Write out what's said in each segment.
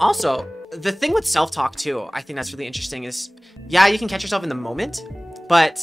Also, the thing with self-talk too, I think that's really interesting is, yeah, you can catch yourself in the moment, but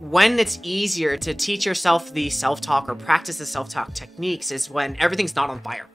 when it's easier to teach yourself the self-talk or practice the self-talk techniques is when everything's not on fire.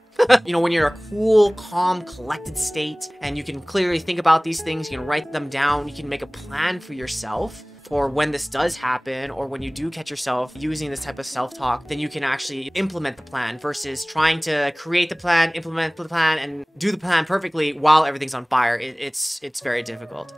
You know, when you're in a cool, calm, collected state and you can clearly think about these things, you can write them down, you can make a plan for yourself for when this does happen or when you do catch yourself using this type of self-talk, then you can actually implement the plan versus trying to create the plan, implement the plan, and do the plan perfectly while everything's on fire. It, it's it's very difficult.